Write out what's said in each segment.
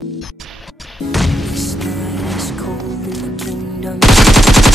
This night is cold in the kingdom.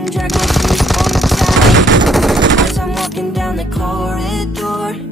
feet on the side. As I'm walking down the corridor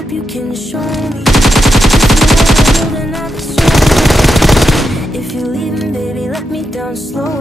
hope you can show me. If you're leaving, baby, let me down slow.